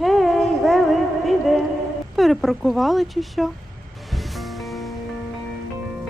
Гей, велик, ти? Перепаркували чи що?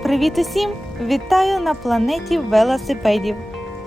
Привіт усім! Вітаю на планеті велосипедів.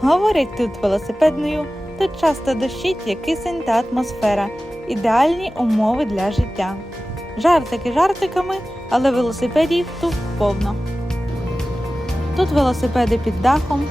Говорять тут велосипедною, тут часто дощить є кисень та атмосфера, ідеальні умови для життя. Жартики жартиками, але велосипедів тут повно. Тут велосипеди під дахом.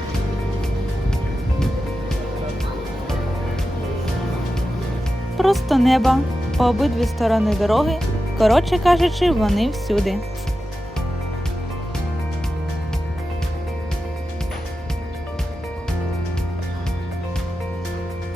Просто неба по обидві сторони дороги. Коротше кажучи, вони всюди.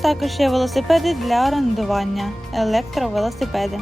Також є велосипеди для орендування, електровелосипеди.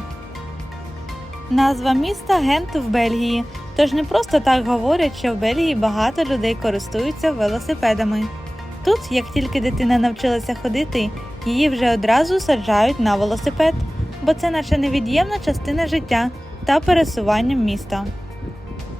Назва міста Гент в Бельгії. Тож не просто так говорять, що в Бельгії багато людей користуються велосипедами. Тут, як тільки дитина навчилася ходити, її вже одразу саджають на велосипед, бо це наче невід'ємна частина життя та пересування міста.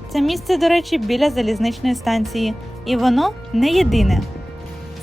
Це місце, до речі, біля залізничної станції, і воно не єдине.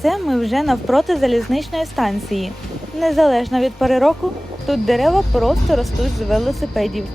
Це ми вже навпроти залізничної станції. Незалежно від пори року, тут дерева просто ростуть з велосипедів.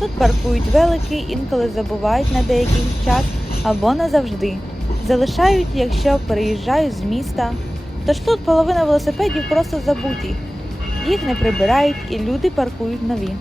Тут паркують велики, інколи забувають на деякий час або назавжди. Залишають, якщо переїжджають з міста. Тож тут половина велосипедів просто забуті. Їх не прибирають і люди паркують нові.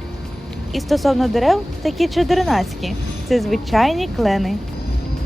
І стосовно дерев, такі чудернацькі це звичайні клени.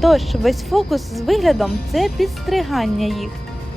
Тож весь фокус з виглядом це підстригання їх.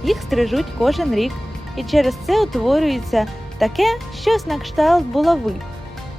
Їх стрижуть кожен рік, і через це утворюється таке щось на кшталт булави.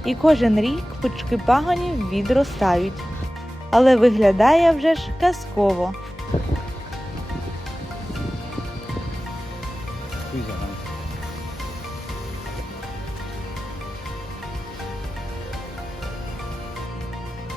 І кожен рік пучки пагонів відростають. Але виглядає вже ж казково.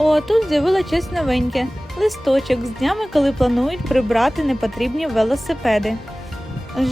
О, тут з'явилося щось новеньке. Листочок з днями, коли планують прибрати непотрібні велосипеди.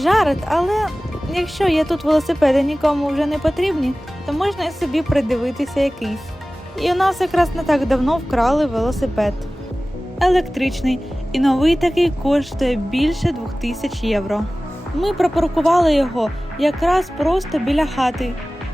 Жарт, але якщо є тут велосипеди нікому вже не потрібні, то можна і собі придивитися якийсь. І у нас якраз не так давно вкрали велосипед. Електричний і новий такий коштує більше 2000 євро. Ми припаркували його якраз просто біля хати.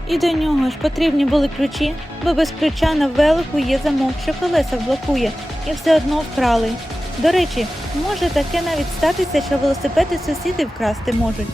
І до нього ж потрібні були ключі, бо без ключа на велику є замок, що колеса блокує, і все одно вкрали. До речі, може таке навіть статися, що велосипеди сусіди вкрасти можуть.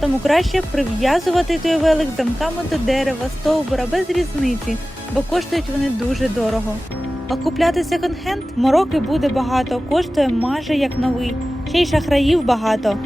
Тому краще прив'язувати той велик замками до дерева, стовбура без різниці, бо коштують вони дуже дорого. А купляти секонд-хенд мороки буде багато, коштує майже як новий, ще й шахраїв багато.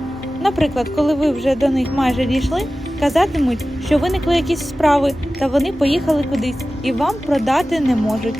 Наприклад, коли ви вже до них майже дійшли, казатимуть, що виникли якісь справи, та вони поїхали кудись і вам продати не можуть.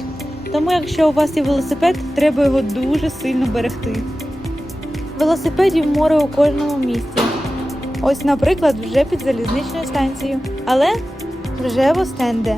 Тому, якщо у вас є велосипед, треба його дуже сильно берегти. Велосипедів море у кожному місці. Ось, наприклад, вже під залізничною станцією, але вже в Остенде.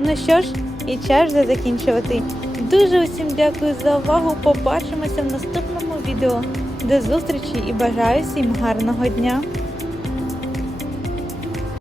Ну що ж, і час вже закінчувати. Дуже усім дякую за увагу. Побачимося в наступному відео. До зустрічі і бажаю всім гарного дня!